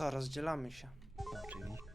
co, rozdzielamy się. Oczywiście.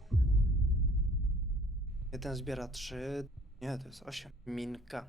Jeden zbiera trzy, nie, to jest osiem. Minka.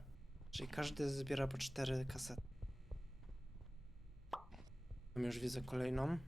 Czyli każdy zbiera po cztery kasety. Tam już widzę kolejną.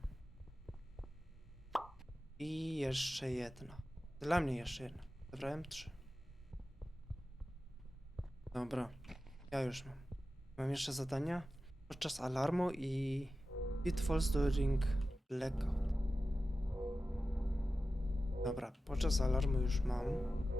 I jeszcze jedna. Dla mnie jeszcze jedna. Zebrałem trzy. Dobra, ja już mam. Mam jeszcze zadania podczas alarmu i pitfalls during blackout. Dobra, podczas alarmu już mam.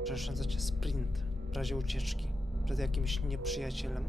Przeszedzacie sprint w razie ucieczki przed jakimś nieprzyjacielem.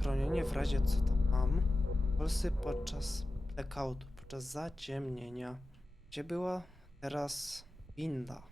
Chronienie w razie co tam mam. Polsy podczas blackoutu, podczas zaciemnienia. Gdzie była teraz winda?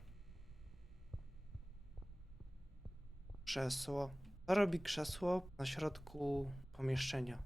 Krzesło. Co robi krzesło na środku pomieszczenia?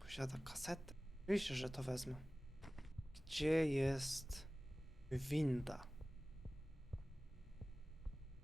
Posiada kasetę. Oczywiście, że to wezmę. Gdzie jest winda?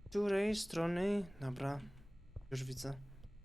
Z której strony? Dobra, już widzę.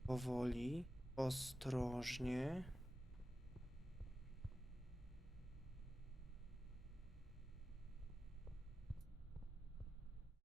Powoli, ostrożnie.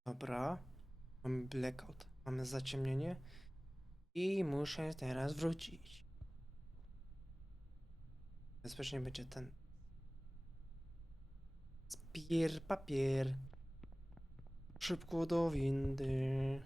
Dobra, mamy blackout, mamy zaciemnienie i muszę teraz wrócić. Bezpiecznie będzie ten Spier, papier. Szybko do windy.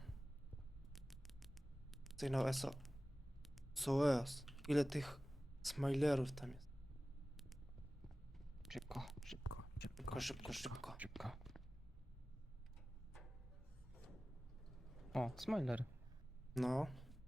Sygnał SO. SOS. Ile tych smilerów tam jest? Szybko, szybko, szybko, szybko, szybko. szybko. O, smiler. No.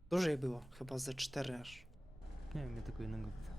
Dużej było. Chyba ze cztery aż. Nie wiem, ja tylko jednego widzę.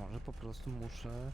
Może po prostu muszę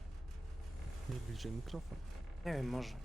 mieć bliżej mikrofon. Nie wiem, może.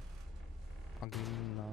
Ogień na...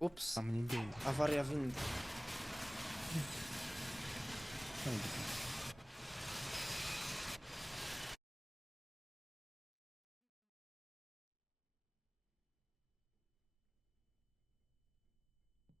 Ups. A mnie dymi. Awaria windy. No i dobra.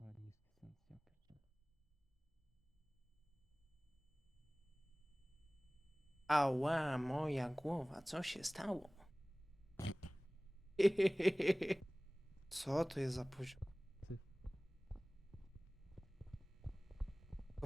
Ale nie jest sens, ja pierdolę. Ała, moja głowa. Co się stało? Co to jest za poziom?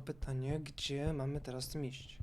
Pytanie, gdzie mamy teraz tym iść?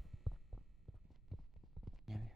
Nie wiem.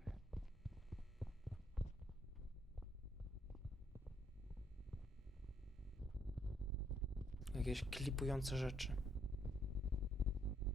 Jakieś klipujące rzeczy.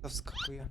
To wskakuje.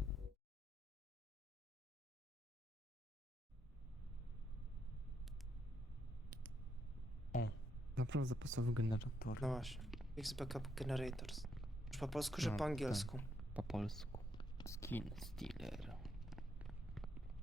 Naprawdę zapasowy generator. No właśnie. Fix Backup Generators. Już po polsku, czy No, po tak. angielsku? Po polsku. Skin Stealer.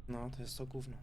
No, to jest to gówno.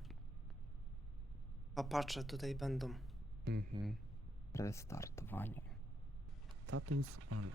Papacze tutaj będą. Mhm. Restartowanie. Status online.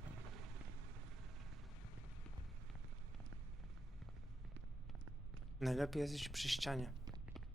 Najlepiej jest iść przy ścianie.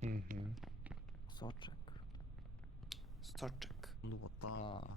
Mhm. Soczek. Stoczek. Złota.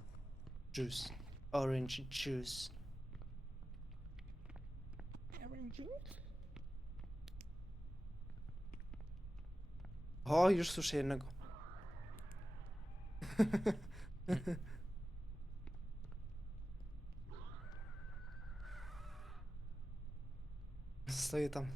Juice. Orange juice. O, już słyszę jednego. Stoi tam.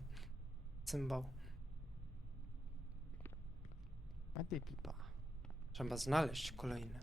Cymbał. A ty pipa. Trzeba znaleźć kolejny.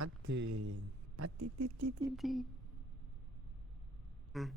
A ty. A ty, ty, ty, ty. Hmm.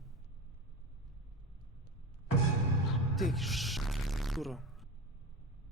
Ty, szkuro.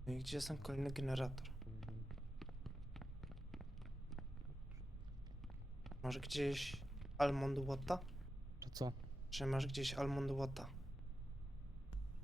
No i gdzie jest ten kolejny generator? Masz gdzieś Almond Watta? To co? Czy masz gdzieś Almond Watta?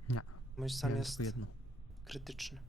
Nie. Mój stan jest jedno. krytyczny.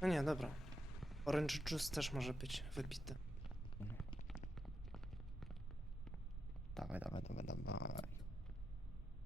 No nie, dobra. Orange juice też może być wypity. Dawaj, dawaj, dawaj, dawaj.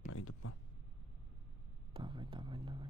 No i dupa. Dawaj, dawaj, dawaj.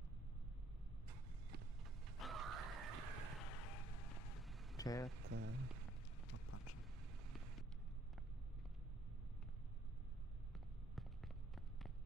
Popatrz.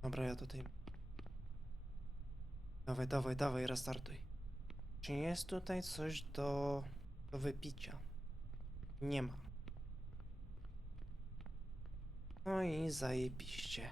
Dobra, ja tutaj. Dawaj, dawaj, dawaj, restartuj. Czy jest tutaj coś do, do wypicia? Nie ma. No i zajebiście.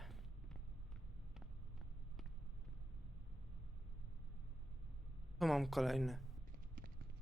Tu mam kolejny.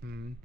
Mm.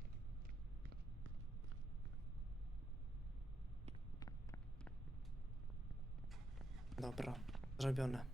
Dobra, zrobione.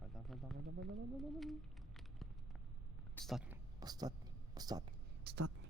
Dawaj, dawaj, dawaj, dawaj, dawaj, dawaj, dawaj. Ostatni, ostatni, ostatni, ostatni, ostatni.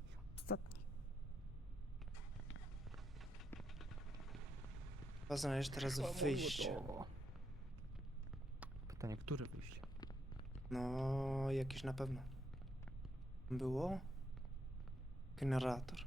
Trzeba znaleźć teraz wyjście. Pytanie, które wyjście? No, jakieś na pewno. Było? Generator.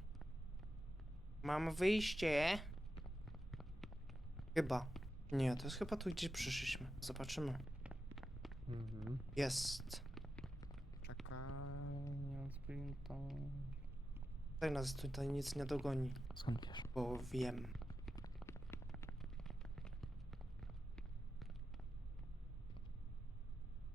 Mam wyjście. Chyba. Nie, to jest chyba tu, gdzie przyszliśmy. Zobaczymy. Mhm. Jest. Czekaj, nie mam sprinta. Tak nas tutaj nic nie dogoni, Skąd wiesz? bo wiem.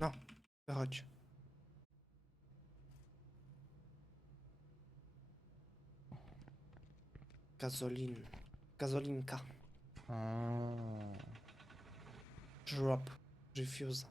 No, wychodź. Gazolin. Gazolinka. Drop. Refusa.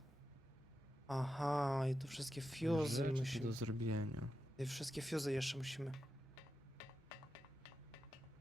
Aha, i tu wszystkie fuzy Rzeczy musimy. do zrobienia. I wszystkie fuzy jeszcze musimy.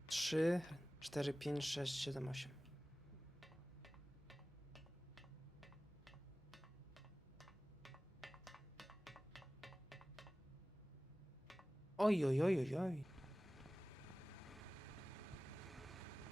3, 4, 5, 6, 7, 8. Oj, oj, oj, oj, oj.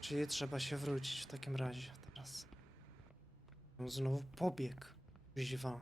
Czyli trzeba się wrócić w takim razie teraz. On znowu pobieg. Kuźwa.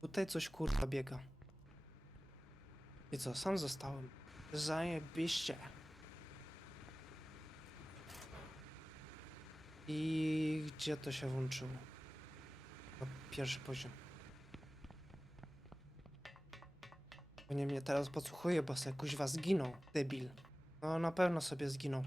Tutaj coś kurwa biega. I co, sam zostałem. Zajebiście. I gdzie to się włączyło? No, pierwszy poziom. Bo nie mnie teraz podsłuchuje, bo se kuźwa zginął, debil. No na pewno sobie zginął.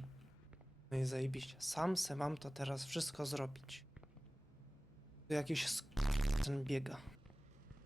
No i zajebiście. Sam se mam to teraz wszystko zrobić. Tu jakiś ten biega.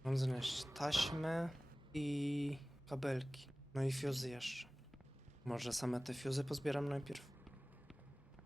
Mam znaleźć taśmy i kabelki. No i fuzy jeszcze. Może same te fuzy pozbieram najpierw.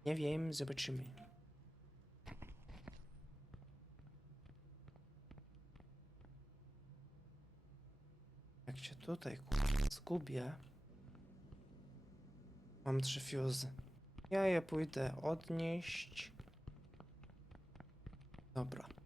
Nie wiem, zobaczymy. Jak się tutaj zgubię. Mam trzy fuzy. Ja je pójdę odnieść. Dobra.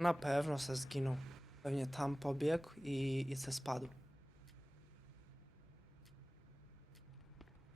Na pewno se zginął. Pewnie tam pobiegł i, i se spadł.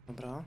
Dobra.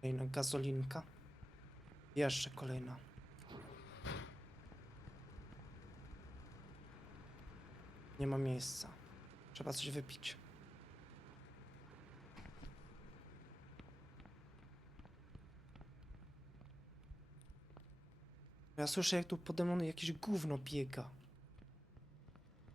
Kolejna gazolinka. Jeszcze kolejna. Nie ma miejsca. Trzeba coś wypić. Ja słyszę jak tu pode mną jakieś gówno biega.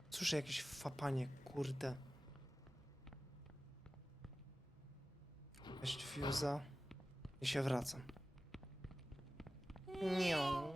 Słyszę jakieś fapanie, kurde. Weź fuza i się wracam. Nią.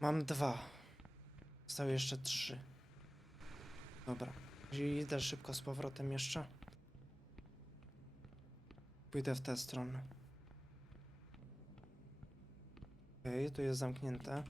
Mam dwa. Zostały jeszcze trzy. Dobra. Idę szybko z powrotem jeszcze. Pójdę w tę stronę. Okej, tu jest zamknięte.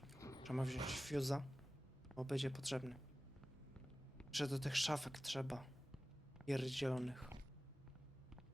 Trzeba wziąć fuza, bo będzie potrzebny. Że do tych szafek trzeba. Pierdzielonych.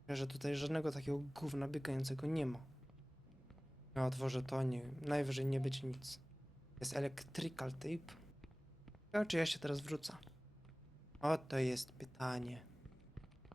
Że tutaj żadnego takiego gówna biegającego nie ma. Ja otworzę to, nie, najwyżej nie będzie nic. Jest electrical tape. To czy ja się teraz wrócę? Oto jest pytanie.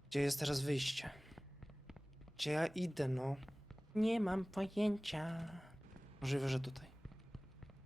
Gdzie jest teraz wyjście? Gdzie ja idę, no? Nie mam pojęcia. Możliwe, że tutaj.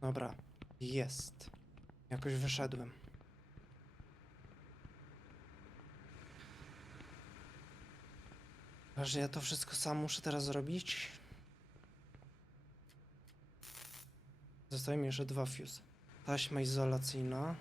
Dobra, jest. Jakoś wyszedłem. Chyba, że ja to wszystko sam muszę teraz zrobić. Zostały mi jeszcze dwa fuse. Taśma izolacyjna.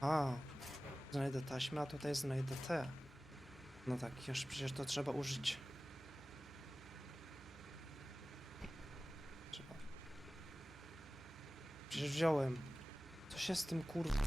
A, znajdę taśmę, a tutaj znajdę te. No tak, już przecież to trzeba użyć. Trzeba. Przecież wziąłem. Co się z tym kurwa?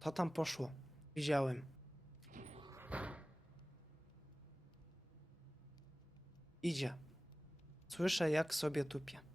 To tam poszło. Widziałem. Idzie. Słyszę, jak sobie tupie.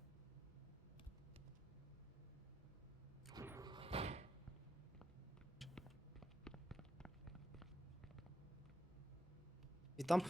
Tam.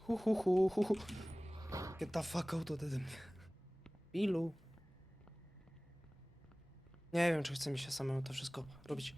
Hu, hu, hu, hu, hu. Get the fuck out mnie. Ilu? Nie wiem, czy chce mi się samemu to wszystko robić.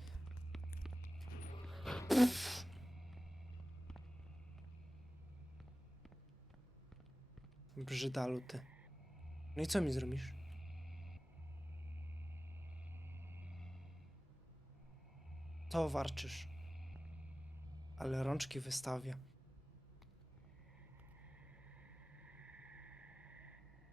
Brzydalu ty. No i co mi zrobisz? To warczysz. Ale rączki wystawia.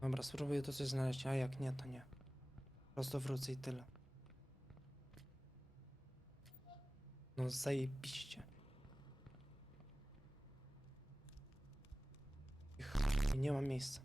Dobra, spróbuję to coś znaleźć, a jak nie, to nie. Prosto wrócę i tyle. No zajebiście. Nie ma miejsca.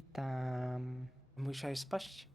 Witam. Musiałeś spaść?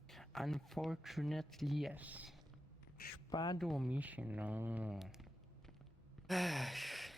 Unfortunately yes. Spadło mi się, no. Ech.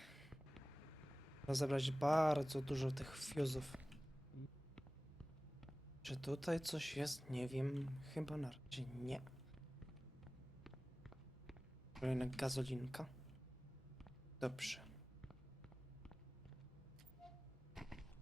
Trzeba zebrać bardzo dużo tych fuzów. Czy tutaj coś jest? Nie wiem. Chyba na razie nie. Kolejna gazolinka. Dobrze.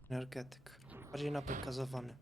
Energetyk. Bardziej napój gazowany.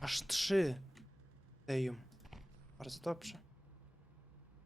Aż trzy. Dejum. Bardzo dobrze.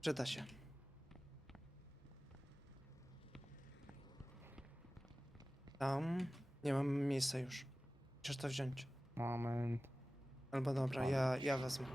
Przyda się. Tam nie mam miejsca już. Musisz to wziąć. Moment. Albo dobra, ja, ja wezmę.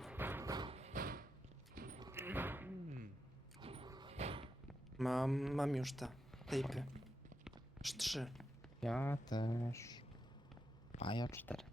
Mam, mam już te tejpy. Aż trzy. Ja też. A ja cztery.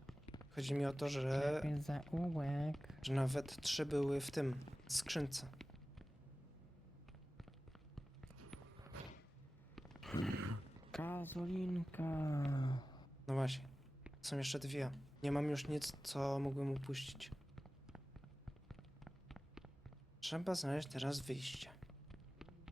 Chodzi mi o to, że, Lepiej za ułek. że nawet trzy były w tym skrzynce. Gazolinka. No właśnie. Są jeszcze dwie. Nie mam już nic, co mógłbym upuścić. Trzeba znaleźć teraz wyjście.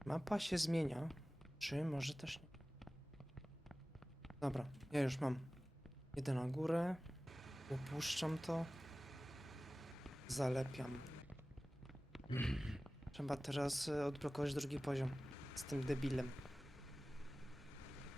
Mapa się zmienia, czy może też nie. Dobra, ja już mam. Idę na górę, upuszczam to, zalepiam. Trzeba teraz e, odblokować drugi poziom z tym debilem.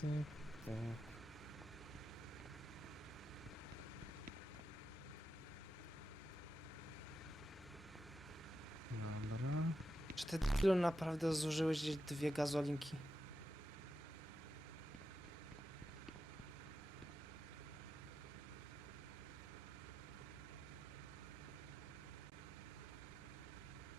Ty, ty. Dobra. Czy ty debilu naprawdę zużyłeś gdzieś dwie gazolinki?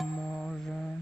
Może.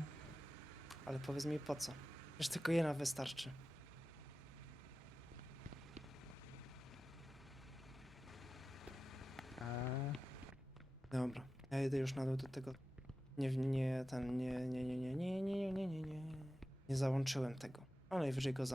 Ale powiedz mi po co? Przecież tylko jedna wystarczy. A. Dobra, ja idę już na dół do tego. Nie, nie, ten, nie, nie, nie, nie, nie, nie, nie, nie, nie, nie. Nie załączyłem tego. A najwyżej go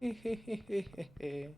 hi, hi.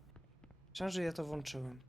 Myślałem, że ja to włączyłem.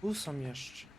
Tu są jeszcze.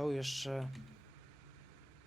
Tu jeszcze...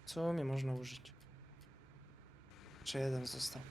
Co mnie można użyć? Czy jeden został?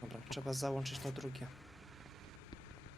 Dobra, trzeba załączyć to drugie.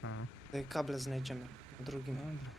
A, Tutaj kable znajdziemy na drugim. dobra.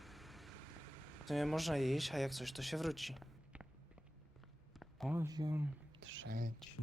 To nie można iść, a jak coś to się wróci. Poziom trzeci.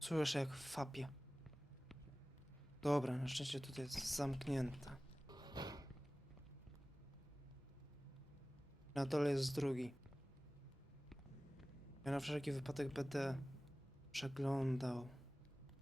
Słyszę jak fapie. Dobra, na szczęście tutaj jest zamknięte. Na dole jest drugi. Ja na wszelki wypadek będę przeglądał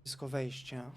blisko wejścia.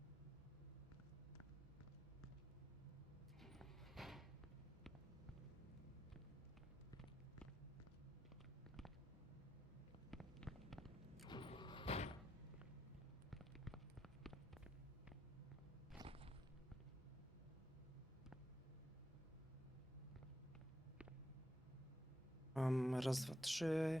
Mam raz, dwa, trzy.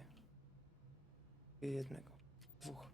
Jednego. Dwóch.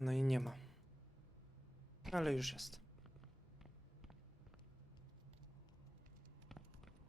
No i nie ma. Ale już jest.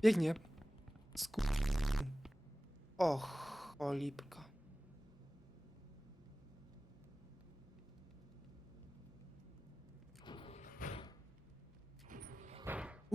Biegnie. Sku... Och, olipka.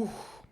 Uff.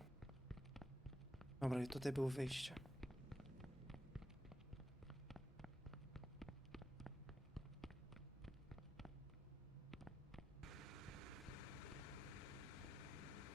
Dobra, i tutaj było wyjście.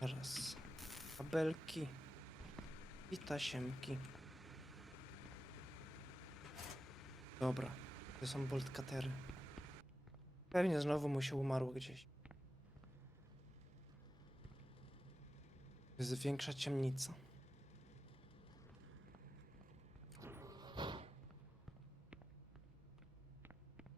Teraz kabelki i tasiemki. Dobra, to są bolt cutery. Pewnie znowu mu się umarło gdzieś. Jest większa ciemnica.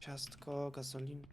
Ciastko, gazolin.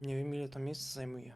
Nie wiem ile to miejsce zajmuje.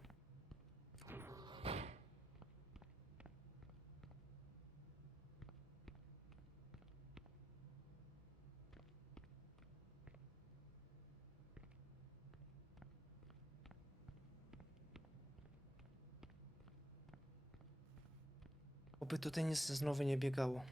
Oby tutaj nic znowu nie biegało.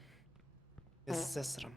Jest zesram.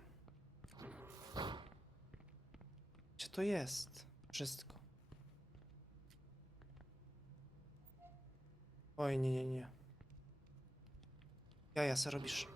Gdzie to jest? Wszystko. Oj, nie, nie, nie. Jaja se robisz.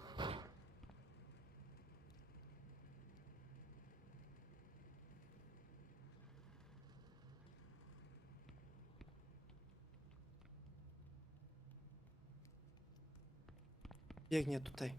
Biegnie tutaj.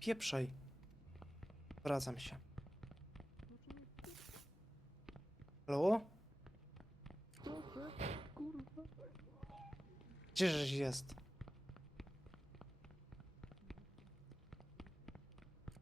Pieprzaj. Wracam się. Halo? Gdzieżeś jest?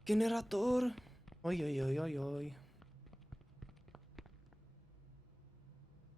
Generator? Oj, oj, oj, oj, oj.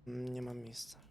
Mm, Nie mam miejsca.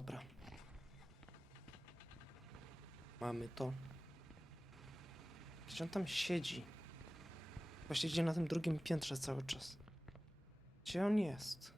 Dobra. Mamy to. Gdzie on tam siedzi? Chyba siedzi na tym drugim piętrze cały czas. Gdzie on jest?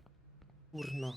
Kurna.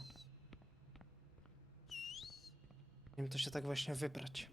Nie wiem, to się tak właśnie wybrać.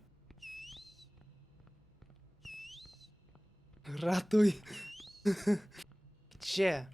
Ratuj! Gdzie?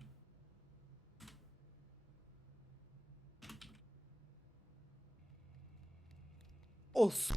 os...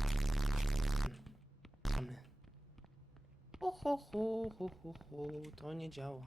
Oho, ho, ho, ho, ho, to nie działa.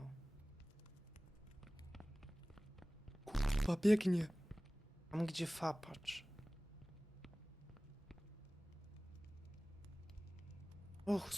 Kurwa, biegnie. Tam, gdzie fapacz. Och,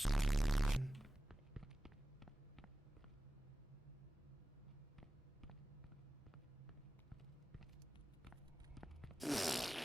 Pff.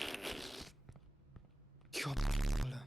Ja p***le.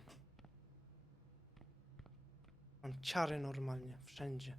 Mam ciary normalnie, wszędzie.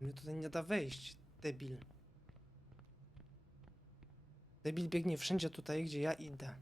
Mnie tutaj nie da wejść, debil. Debil biegnie wszędzie tutaj, gdzie ja idę.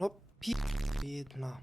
No pi... biedna.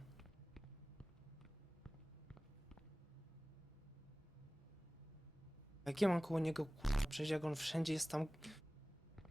Jak ja mam koło niego przejść, jak on wszędzie jest tam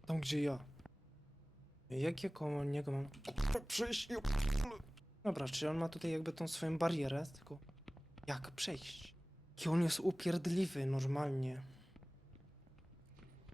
tam gdzie ja. Jak ja koło niego mam przejść? Dobra, czy on ma tutaj jakby tą swoją barierę, tylko jak przejść? Jaki on jest upierdliwy normalnie.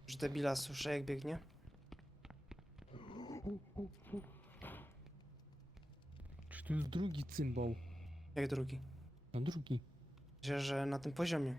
Już debila słyszę jak biegnie? Czy to jest drugi cymbał? Jak drugi. No drugi. Myślę, że na tym poziomie.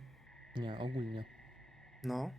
Nie, ogólnie. No.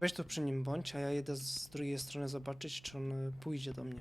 Weź tu przy nim bądź, a ja jedę z drugiej strony zobaczyć, czy on y, pójdzie do mnie.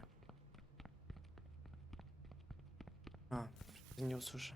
A, nie usłyszę.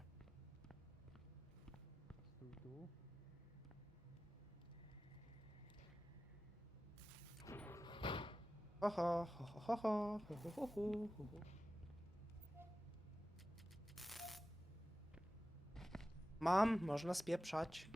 Mam, można spieprzać.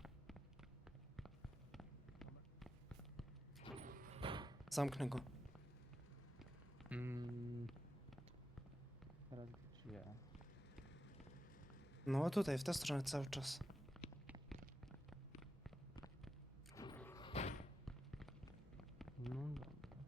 Zamknę go. Mm. Teraz gdzie? No tutaj, w tę stronę cały czas. No dobra.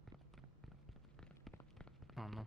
A no.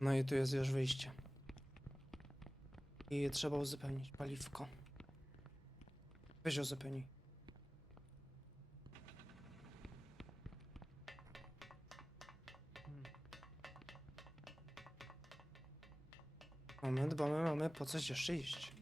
No i tu jest już wyjście. I trzeba uzupełnić paliwko. Weź uzupełnij. Mamy, po coś jeszcze iść.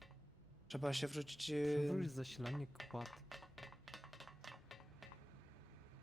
Trzeba się wrzucić... Przywróć Yy, zasilanie kład.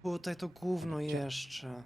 tutaj to gówno jeszcze.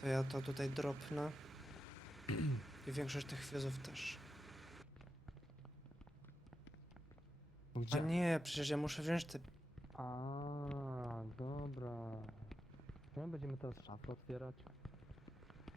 To ja to tutaj dropnę. I większość tych fiuzów też. A Gdzie? nie, przecież ja muszę wziąć te... A, dobra. No będziemy teraz szafę otwierać.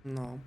No.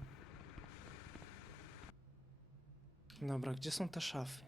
Dobra, gdzie są te szafy?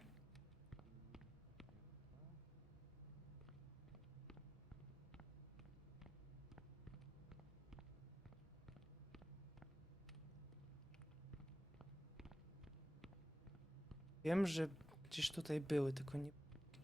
Wiem, że gdzieś tutaj były, tylko nie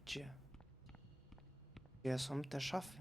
gdzie. Gdzie są te szafy?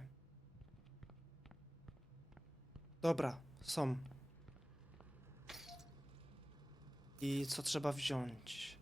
Dobra, są. I co trzeba wziąć?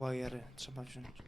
Wire'y trzeba wziąć.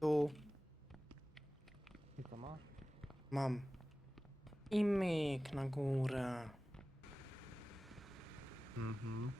Tu I co ma? mam. I myk na górę. Mhm.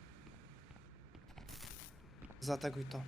Zateguj to.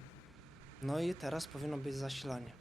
No i teraz powinno być zasilanie.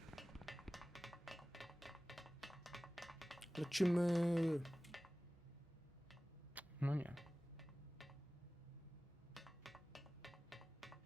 Lecimy. No nie.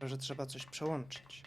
Że trzeba coś przełączyć.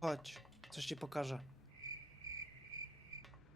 Chodź, coś ci pokażę.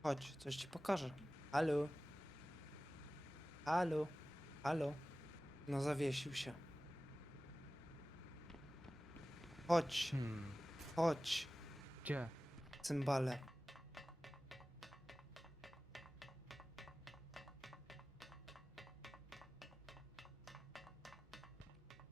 Chodź, coś ci pokażę. Halo. Halo. Halo. No zawiesił się. Chodź, Hmm. chodź, Gdzie? cymbale.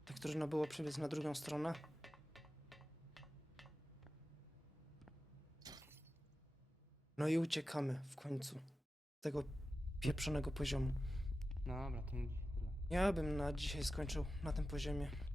Tak trudno było przebiec na drugą stronę? No i uciekamy w końcu z tego pieprzonego poziomu. Dobra, to nie tyle. Ja bym na dzisiaj skończył na tym poziomie.